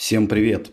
Всем привет!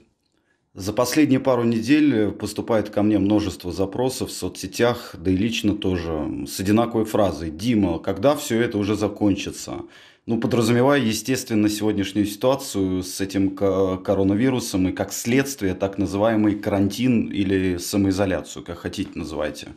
За последние пару недель поступает ко мне множество запросов в соцсетях, да и лично тоже, с одинаковой фразой «Дима, когда все это уже закончится?» Ну, подразумевая, естественно, сегодняшнюю ситуацию с этим коронавирусом и как следствие так называемый карантин или самоизоляцию, как хотите называйте.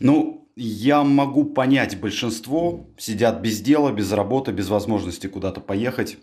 Ну, я могу понять большинство, сидят без дела, без работы, без возможности куда-то поехать.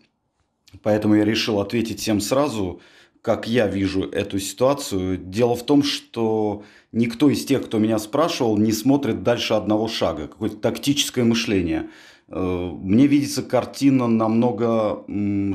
Поэтому я решил ответить всем сразу, как я вижу эту ситуацию. Дело в том, что никто из тех, кто меня спрашивал, не смотрит дальше одного шага. Какое-то тактическое мышление – Э, мне видится картина намного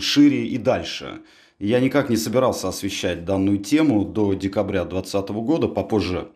шире и дальше. Я никак не собирался освещать данную тему до декабря 2020 года, попозже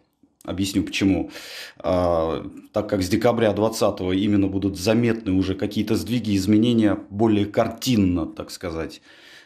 объясню почему. А, так как с декабря 2020 именно будут заметны уже какие-то сдвиги, изменения более картинно, так сказать.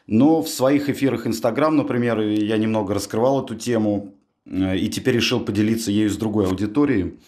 Но в своих эфирах Инстаграм, например, я немного раскрывал эту тему э, и теперь решил поделиться ею с другой аудиторией.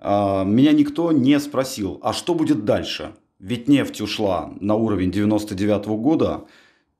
А, меня никто не спросил, а что будет дальше? Ведь нефть ушла на уровень 99 года,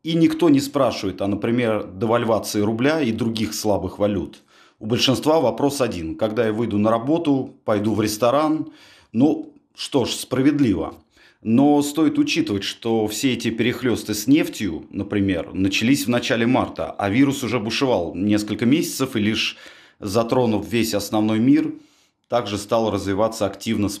и никто не спрашивает о, например, девальвации рубля и других слабых валют. У большинства вопрос один. Когда я выйду на работу, пойду в ресторан, ну, что ж, справедливо. Но стоит учитывать, что все эти перехлесты с нефтью, например, начались в начале марта, а вирус уже бушевал несколько месяцев и лишь затронув весь основной мир – также стал развиваться активно с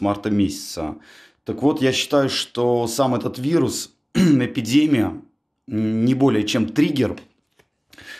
марта месяца. Так вот, я считаю, что сам этот вирус, эпидемия, не более чем триггер,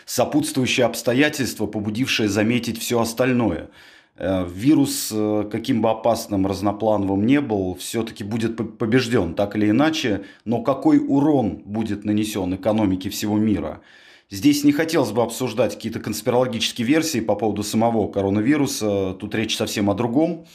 сопутствующее обстоятельство, побудившее заметить все остальное. Э, вирус, э, каким бы опасным, разноплановым не был, все-таки будет побежден, так или иначе. Но какой урон будет нанесен экономике всего мира – Здесь не хотелось бы обсуждать какие-то конспирологические версии по поводу самого коронавируса. Тут речь совсем о другом.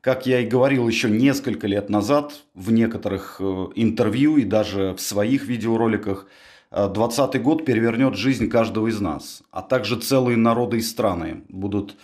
Как я и говорил еще несколько лет назад в некоторых э, интервью и даже в своих видеороликах, 2020 э, год перевернет жизнь каждого из нас, а также целые народы и страны будут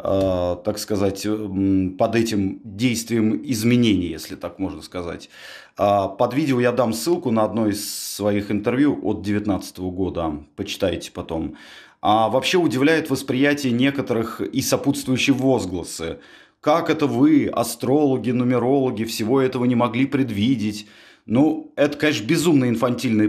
Э, так сказать, под этим действием изменений, если так можно сказать. А под видео я дам ссылку на одно из своих интервью от 2019 года, почитайте потом. А вообще удивляет восприятие некоторых и сопутствующие возгласы. Как это вы, астрологи, нумерологи, всего этого не могли предвидеть? Ну, это, конечно, безумно инфантильные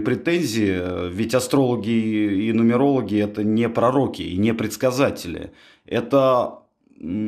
претензии, ведь астрологи и нумерологи – это не пророки и не предсказатели. Это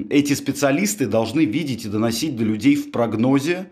эти специалисты должны видеть и доносить до людей в прогнозе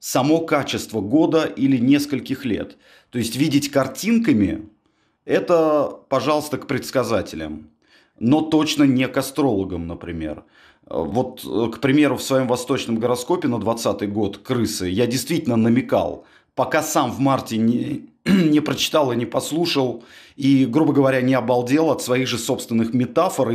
само качество года или нескольких лет. То есть видеть картинками – это, пожалуйста, к предсказателям, но точно не к астрологам, например. Вот, к примеру, в своем восточном гороскопе на 2020 год крысы я действительно намекал, пока сам в марте не, не прочитал и не послушал, и, грубо говоря, не обалдел от своих же собственных метафор и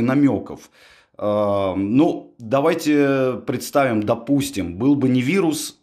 намеков – ну, давайте представим, допустим, был бы не вирус,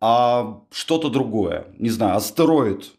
а что-то другое. Не знаю, астероид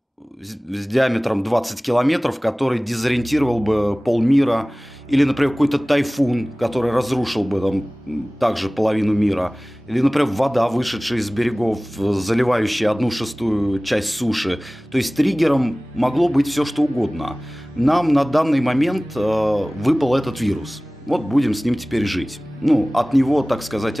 с диаметром 20 километров, который дезориентировал бы полмира, или, например, какой-то тайфун, который разрушил бы там также половину мира, или, например, вода, вышедшая из берегов, заливающая одну шестую часть суши. То есть триггером могло быть все что угодно. Нам на данный момент э, выпал этот вирус – вот будем с ним теперь жить. Ну, от него, так сказать,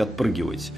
отпрыгивать.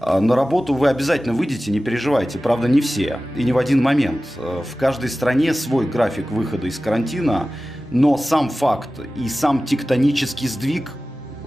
А, на работу вы обязательно выйдете, не переживайте. Правда, не все и не в один момент. Э, в каждой стране свой график выхода из карантина, но сам факт и сам тектонический сдвиг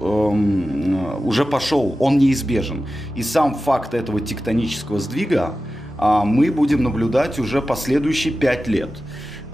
эм, уже пошел, он неизбежен. И сам факт этого тектонического сдвига э, мы будем наблюдать уже последующие пять лет.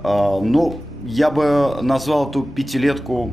Э, ну, я бы назвал эту пятилетку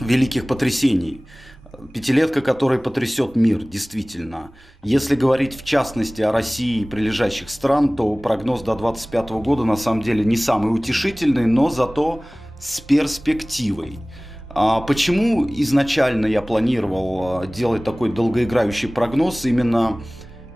великих потрясений. Пятилетка, которая потрясет мир, действительно. Если говорить в частности о России и прилежащих стран, то прогноз до 2025 года на самом деле не самый утешительный, но зато с перспективой. А почему изначально я планировал а, делать такой долгоиграющий прогноз именно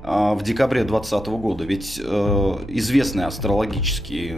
а, в декабре 2020 года. Ведь э, известный астрологический э,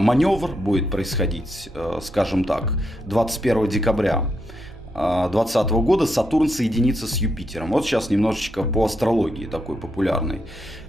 маневр будет происходить, э, скажем так, 21 декабря 2020 года Сатурн соединится с Юпитером. Вот сейчас немножечко по астрологии такой популярной.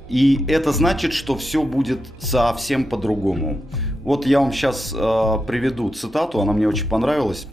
И это значит, что все будет совсем по-другому. Вот я вам сейчас э, приведу цитату, она мне очень понравилась.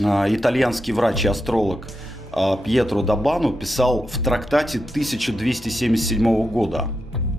Э, итальянский врач и астролог э, Пьетро Дабану писал в трактате 1277 года,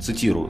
цитирую,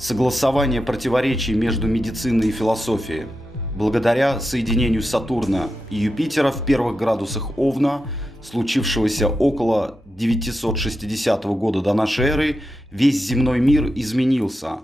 «Согласование противоречий между медициной и философией благодаря соединению Сатурна и Юпитера в первых градусах Овна, случившегося около 960 года до нашей эры, весь земной мир изменился.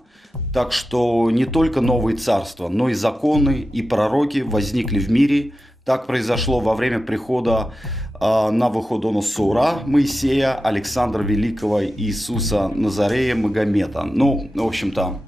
Так что не только новые царства, но и законы и пророки возникли в мире. Так произошло во время прихода э, Навуходоносора, Моисея, Александра Великого, Иисуса Назарея, Магомета. Ну, в общем-то,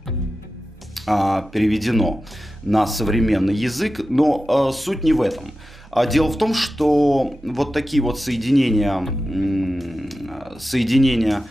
э, переведено на современный язык, но э, суть не в этом. А дело в том, что вот такие вот соединения, соединения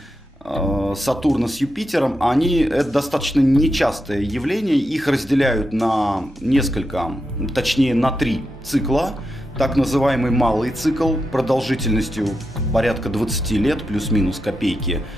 Сатурна с Юпитером, они это достаточно нечастое явление. Их разделяют на несколько, точнее на три цикла. Так называемый малый цикл продолжительностью порядка 20 лет, плюс-минус копейки –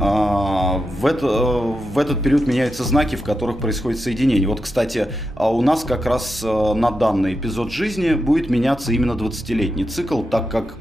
а, в, это, в этот период меняются знаки, в которых происходит соединение. Вот, кстати, а у нас как раз э, на данный эпизод жизни будет меняться именно 20-летний цикл, так как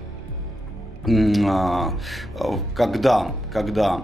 а, когда, когда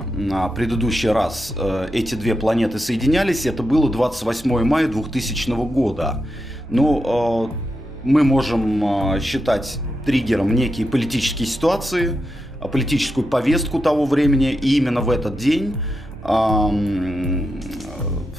предыдущий раз э, эти две планеты соединялись, это было 28 мая 2000 года. Ну, э, мы можем считать триггером некие политические ситуации, политическую повестку того времени, и именно в этот день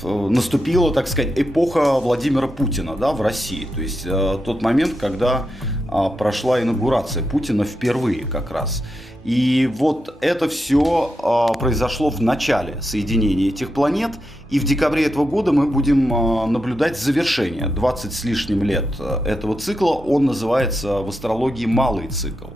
наступила, так сказать, эпоха Владимира Путина да, в России. То есть э, тот момент, когда а, прошла инаугурация Путина впервые как раз. И вот это все а, произошло в начале соединения этих планет. И в декабре этого года мы будем а, наблюдать завершение 20 с лишним лет э, этого цикла. Он называется в астрологии малый цикл.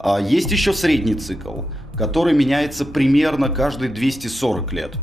А есть еще средний цикл, который меняется примерно каждые 240 лет.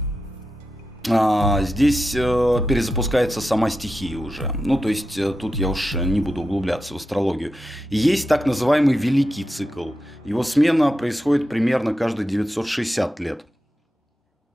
А, здесь э, перезапускается сама стихия уже. Ну, то есть э, тут я уж не буду углубляться в астрологию. Есть так называемый великий цикл. Его смена происходит примерно каждые 960 лет.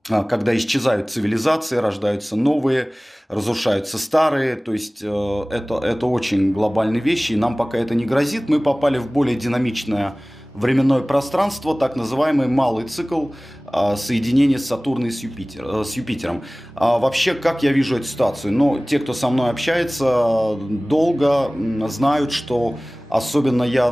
А, когда исчезают цивилизации, рождаются новые, разрушаются старые. То есть э, это, это очень глобальные вещи, и нам пока это не грозит. Мы попали в более динамичное временное пространство, так называемый малый цикл а, соединения Сатурна и с, Юпитер, э, с Юпитером. А вообще, как я вижу эту ситуацию? Ну, те, кто со мной общается долго, знают, что особенно я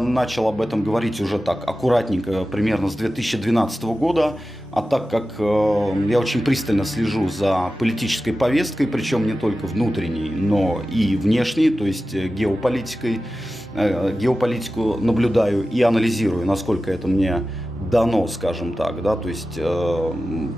начал об этом говорить уже так аккуратненько, примерно с 2012 года, а так как э, я очень пристально слежу за политической повесткой, причем не только внутренней, но и внешней, то есть э, геополитикой, Э, геополитику наблюдаю и анализирую, насколько это мне дано, скажем так, да, то есть э,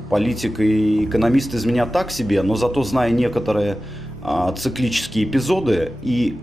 политик и экономист из меня так себе, но зато зная некоторые э, циклические эпизоды и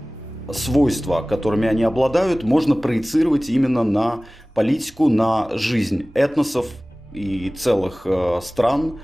свойства, которыми они обладают, можно проецировать именно на политику, на жизнь этносов и целых э, стран,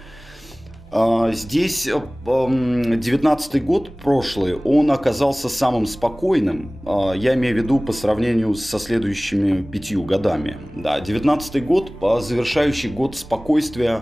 здесь 19 э, год прошлый, он оказался самым спокойным, а, я имею в виду по сравнению со следующими пятью годами. Да, 19 год, завершающий год спокойствия,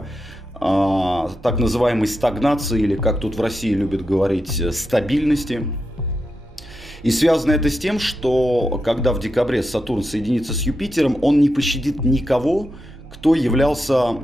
а, так называемой стагнации, или как тут в России любят говорить, стабильности. И связано это с тем, что когда в декабре Сатурн соединится с Юпитером, он не пощадит никого, кто являлся,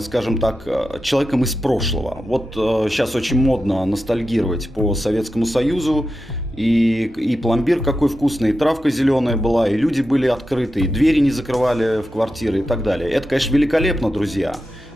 скажем так, человеком из прошлого. Вот сейчас э, очень модно ностальгировать по Советскому Союзу, и, и пломбир какой вкусный, и травка зеленая была, и люди были открыты, и двери не закрывали в квартиры и так далее. Это, конечно, великолепно, друзья,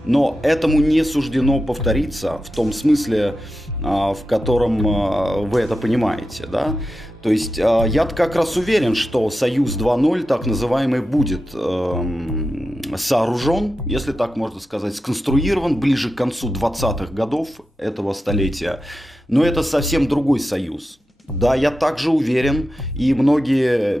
но этому не суждено повториться в том смысле, а, в котором а, вы это понимаете, да. То есть а, я как раз уверен, что Союз 2.0, так называемый, будет э, сооружен, если так можно сказать, сконструирован ближе к концу 20-х годов этого столетия. Но это совсем другой союз. Да, я также уверен, и многие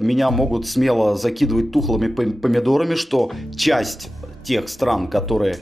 меня могут смело закидывать тухлыми помидорами, что часть тех стран, которые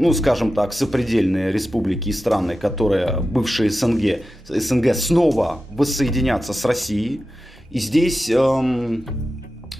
ну, скажем так, сопредельные республики и страны, которые бывшие СНГ, СНГ снова воссоединятся с Россией. И здесь эм,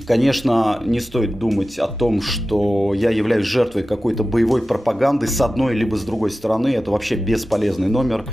Конечно, не стоит думать о том, что я являюсь жертвой какой-то боевой пропаганды с одной либо с другой стороны. Это вообще бесполезный номер.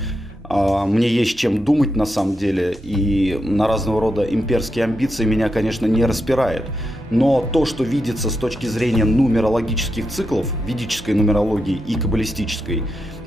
А, мне есть чем думать на самом деле, и на разного рода имперские амбиции меня, конечно, не распирает. Но то, что видится с точки зрения нумерологических циклов, ведической нумерологии и каббалистической,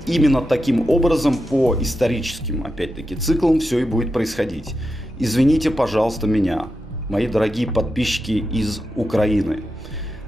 именно таким образом по историческим, опять-таки, циклам все и будет происходить. Извините, пожалуйста, меня, мои дорогие подписчики из Украины.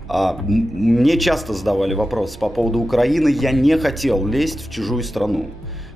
А, мне часто задавали вопрос по поводу Украины. Я не хотел лезть в чужую страну.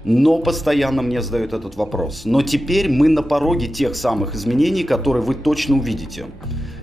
Но постоянно мне задают этот вопрос. Но теперь мы на пороге тех самых изменений, которые вы точно увидите.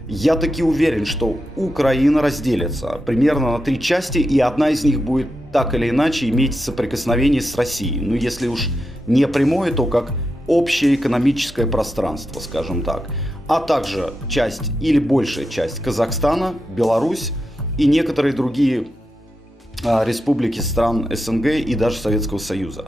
Я таки уверен, что Украина разделится примерно на три части, и одна из них будет так или иначе иметь соприкосновение с Россией. Ну, если уж не прямое, то как общее экономическое пространство, скажем так а также часть или большая часть Казахстана, Беларусь и некоторые другие республики стран СНГ и даже Советского Союза.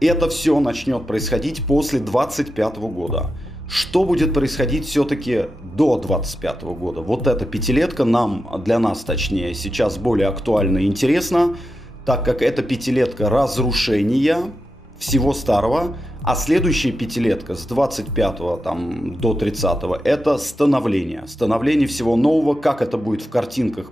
Это все начнет происходить после 25 года. Что будет происходить все-таки до 25 года? Вот эта пятилетка нам, для нас точнее, сейчас более актуальна и интересна, так как это пятилетка разрушения всего старого, а следующая пятилетка с 25 там, до 30 это становление. Становление всего нового. Как это будет в картинках,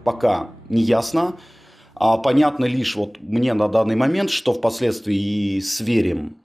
пока не ясно. А понятно лишь вот мне на данный момент, что впоследствии и сверим,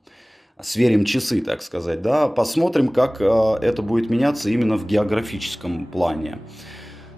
сверим часы, так сказать, да, посмотрим, как э, это будет меняться именно в географическом плане.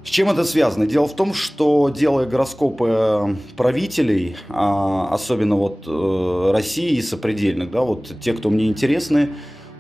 С чем это связано? Дело в том, что делая гороскопы правителей, а, особенно вот э, России и сопредельных, да, вот те, кто мне интересны,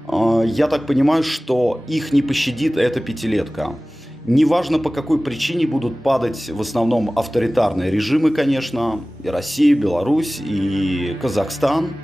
я так понимаю, что их не пощадит эта пятилетка. Неважно по какой причине будут падать в основном авторитарные режимы, конечно, и Россия, Беларусь, и Казахстан.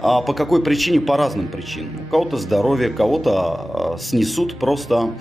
А по какой причине? По разным причинам. У кого-то здоровье, кого-то снесут просто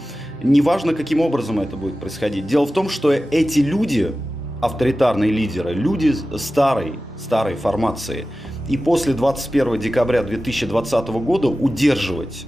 Неважно, каким образом это будет происходить. Дело в том, что эти люди, авторитарные лидеры, люди старой, старой формации. И после 21 декабря 2020 года удерживать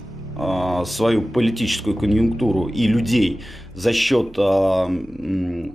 свою политическую конъюнктуру и людей за счет э,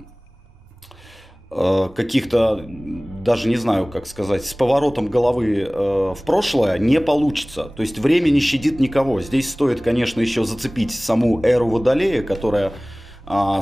э, каких-то даже не знаю, как сказать, с поворотом головы в прошлое не получится. То есть время не щадит никого. Здесь стоит, конечно, еще зацепить саму эру Водолея, которая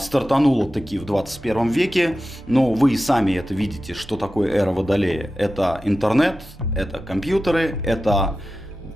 стартанула таки в 21 веке. Но вы и сами это видите, что такое эра Водолея. Это интернет, это компьютеры, это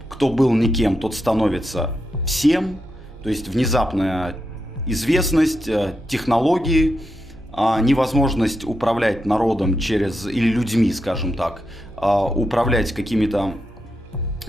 кто был никем, тот становится всем. То есть внезапная известность, э, технологии – а, невозможность управлять народом через, или людьми, скажем так, а, управлять какими-то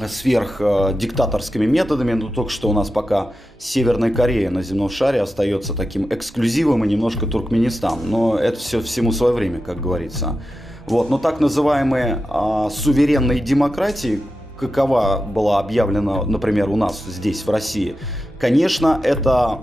сверхдиктаторскими методами, но только что у нас пока Северная Корея на земном шаре остается таким эксклюзивом и немножко Туркменистан, но это все всему свое время, как говорится. Вот, но так называемые а, суверенные демократии, какова была объявлена, например, у нас здесь, в России, конечно, это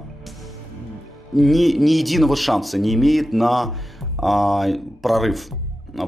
ни, ни единого шанса не имеет на а, прорыв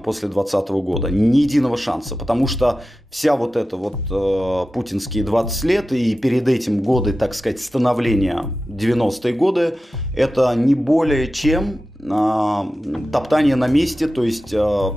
после 2020 года. Ни единого шанса. Потому что вся вот эта вот э, путинские 20 лет и перед этим годы, так сказать, становления 90-е годы, это не более чем э, топтание на месте, то есть э,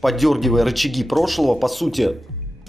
поддергивая рычаги прошлого, по сути,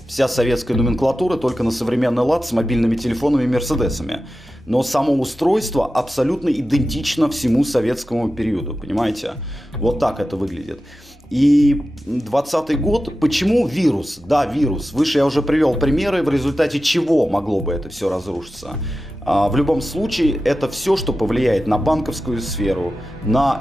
вся советская номенклатура только на современный лад с мобильными телефонами и мерседесами но само устройство абсолютно идентично всему советскому периоду, понимаете? Вот так это выглядит. И 20 год, почему вирус? Да, вирус. Выше я уже привел примеры, в результате чего могло бы это все разрушиться. А, в любом случае, это все, что повлияет на банковскую сферу, на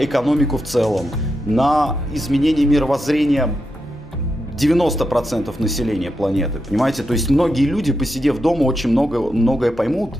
экономику в целом, на изменение мировоззрения 90% населения планеты, понимаете? То есть многие люди, посидев дома, очень много, многое поймут,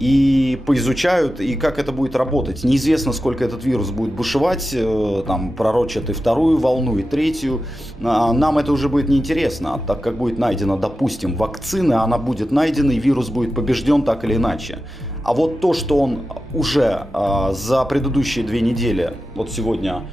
и поизучают, и как это будет работать. Неизвестно, сколько этот вирус будет бушевать, э, там пророчат и вторую волну, и третью. А нам это уже будет неинтересно, так как будет найдена, допустим, вакцина, она будет найдена, и вирус будет побежден так или иначе. А вот то, что он уже а, за предыдущие две недели, вот сегодня,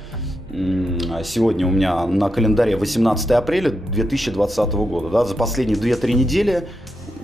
сегодня у меня на календаре 18 апреля 2020 года, да, за последние 2-3 недели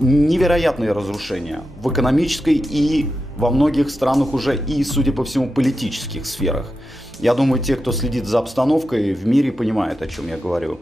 невероятные разрушения в экономической и во многих странах уже и, судя по всему, политических сферах. Я думаю, те, кто следит за обстановкой в мире, понимают, о чем я говорю.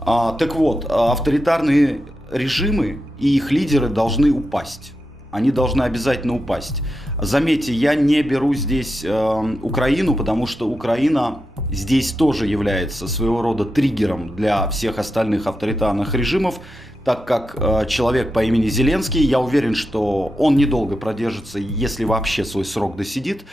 А, так вот, авторитарные режимы и их лидеры должны упасть. Они должны обязательно упасть. Заметьте, я не беру здесь э, Украину, потому что Украина здесь тоже является своего рода триггером для всех остальных авторитарных режимов, так как э, человек по имени Зеленский, я уверен, что он недолго продержится, если вообще свой срок досидит,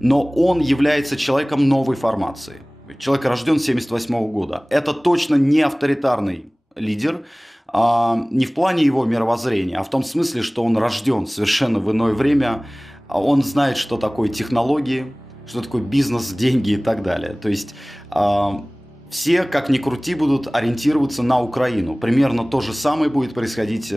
но он является человеком новой формации. Человек рожден 78 года. Это точно не авторитарный лидер, а, не в плане его мировоззрения, а в том смысле, что он рожден совершенно в иное время, а он знает, что такое технологии, что такое бизнес, деньги и так далее. То есть а, все, как ни крути, будут ориентироваться на Украину. Примерно то же самое будет происходить э,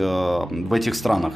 в этих странах.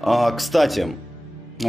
Э, кстати,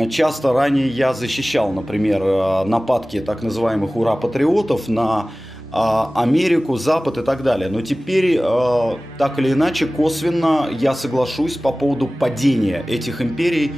часто ранее я защищал, например, э, нападки так называемых ура-патриотов на Америку, Запад и так далее. Но теперь, э, так или иначе, косвенно я соглашусь по поводу падения этих империй.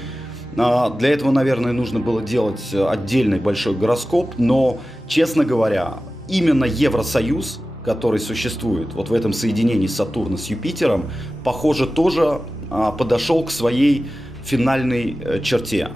Э, для этого, наверное, нужно было делать отдельный большой гороскоп, но, честно говоря, именно Евросоюз, который существует вот в этом соединении Сатурна с Юпитером, похоже, тоже а, подошел к своей финальной э, черте.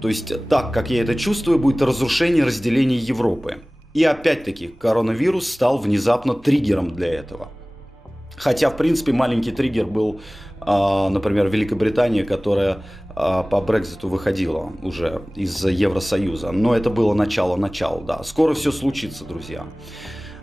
То есть так, как я это чувствую, будет разрушение разделения Европы. И опять-таки коронавирус стал внезапно триггером для этого. Хотя, в принципе, маленький триггер был, а, например, Великобритания, которая а, по Брекзиту выходила уже из Евросоюза. Но это было начало-начало, да. Скоро все случится, друзья.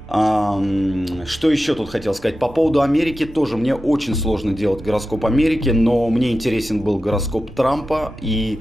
Что еще тут хотел сказать? По поводу Америки тоже мне очень сложно делать гороскоп Америки, но мне интересен был гороскоп Трампа. И,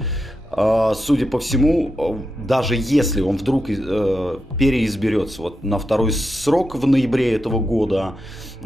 судя по всему, даже если он вдруг э, переизберется вот на второй срок в ноябре этого года,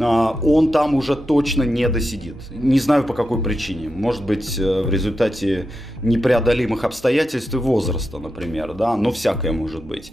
а, он там уже точно не досидит. Не знаю по какой причине. Может быть, э, в результате непреодолимых обстоятельств и возраста, например, да, но всякое может быть.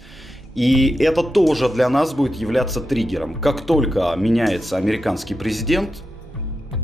И это тоже для нас будет являться триггером. Как только меняется американский президент,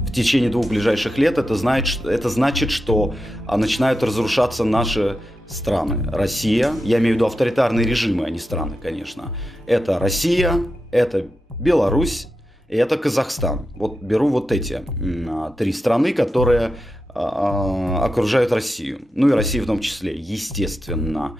в течение двух ближайших лет, это, значит, это значит, что а, начинают разрушаться наши страны. Россия, я имею в виду авторитарные режимы, а не страны, конечно. Это Россия, это Беларусь, и это Казахстан. Вот беру вот эти а, три страны, которые а, окружают Россию. Ну и Россию в том числе, естественно.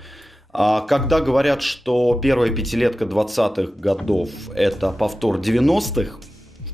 Когда говорят, что первая пятилетка 20-х годов это повтор 90-х, в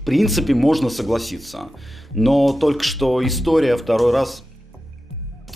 принципе можно согласиться. Но только что история второй раз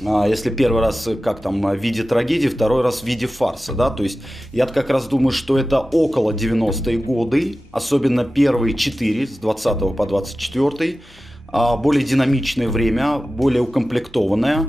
а, если первый раз как там в виде трагедии, второй раз в виде фарса, да, то есть я как раз думаю, что это около 90-е годы, особенно первые 4, с 20 по 24, а, более динамичное время, более укомплектованное,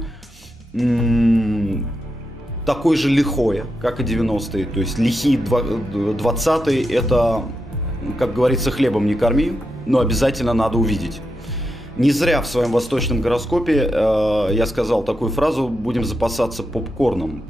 такой же лихое, как и 90-е. То есть лихие 20-е это, как говорится, хлебом не корми, но обязательно надо увидеть. Не зря в своем восточном гороскопе э, я сказал такую фразу «будем запасаться попкорном»,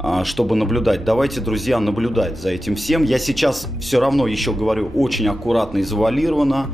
э, чтобы наблюдать. Давайте, друзья, наблюдать за этим всем. Я сейчас все равно еще говорю очень аккуратно и завуалированно,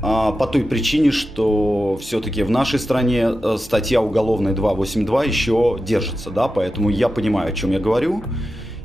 а, по той причине, что все-таки в нашей стране э, статья уголовная 282 еще держится, да, поэтому я понимаю, о чем я говорю,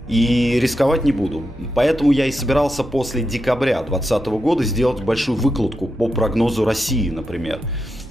и рисковать не буду. Поэтому я и собирался после декабря 2020 года сделать большую выкладку по прогнозу России, например.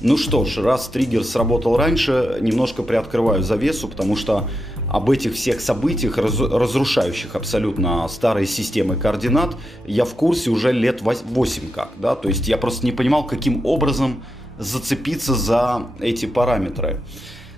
Ну что ж, раз триггер сработал раньше, немножко приоткрываю завесу, потому что об этих всех событиях, разрушающих абсолютно старые системы координат, я в курсе уже лет 8 как, да, то есть я просто не понимал, каким образом зацепиться за эти параметры.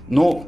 Но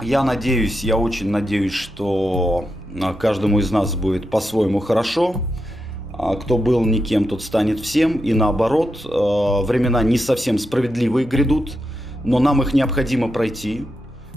я надеюсь, я очень надеюсь, что каждому из нас будет по-своему хорошо. А, кто был никем, тот станет всем. И наоборот, а, времена не совсем справедливые грядут, но нам их необходимо пройти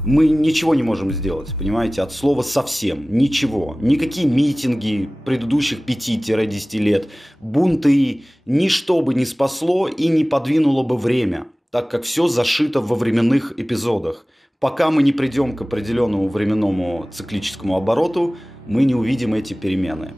мы ничего не можем сделать, понимаете, от слова совсем, ничего. Никакие митинги предыдущих 5-10 лет, бунты, ничто бы не спасло и не подвинуло бы время, так как все зашито во временных эпизодах. Пока мы не придем к определенному временному циклическому обороту, мы не увидим эти перемены.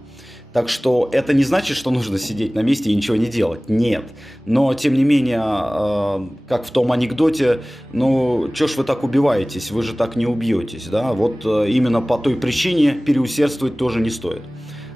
Так что это не значит, что нужно сидеть на месте и ничего не делать. Нет. Но, тем не менее, э, как в том анекдоте, ну, чё ж вы так убиваетесь, вы же так не убьетесь, да? Вот э, именно по той причине переусердствовать тоже не стоит.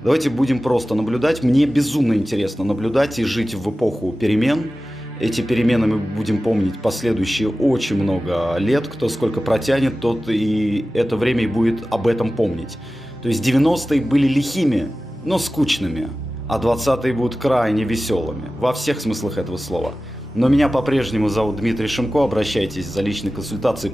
Давайте будем просто наблюдать. Мне безумно интересно наблюдать и жить в эпоху перемен. Эти перемены мы будем помнить последующие очень много лет. Кто сколько протянет, тот и это время и будет об этом помнить. То есть 90-е были лихими, но скучными, а 20-е будут крайне веселыми, во всех смыслах этого слова. Но меня по-прежнему зовут Дмитрий Шимко, обращайтесь за личной консультацией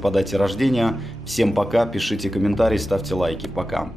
по дате рождения. Всем пока, пишите комментарии, ставьте лайки, пока.